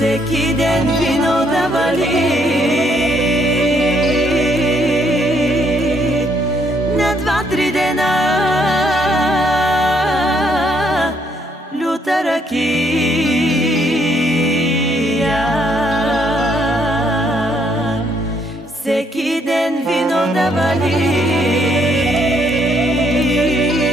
всеки ден вино да вали. На два-три дена люта ракия.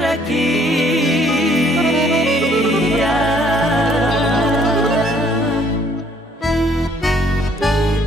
Ракия.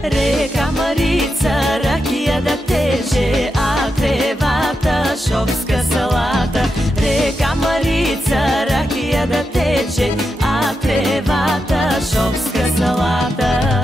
Река Марица, ракия да теже, а тревата шопска салата. Река Марица, ракия да тече, а тревата шопска салата.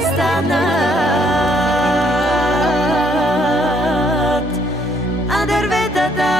Хляб да станат. А дърветата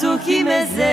сухи мезета.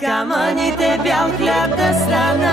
Камъните бял хляб да станат,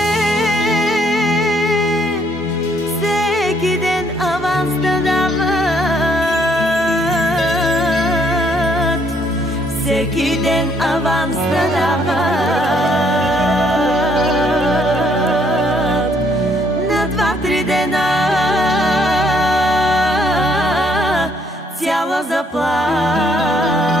заплата.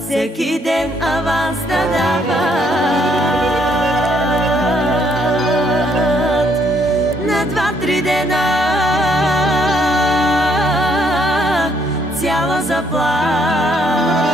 Всеки ден аванс да дават. На два-три дена цяла заплата.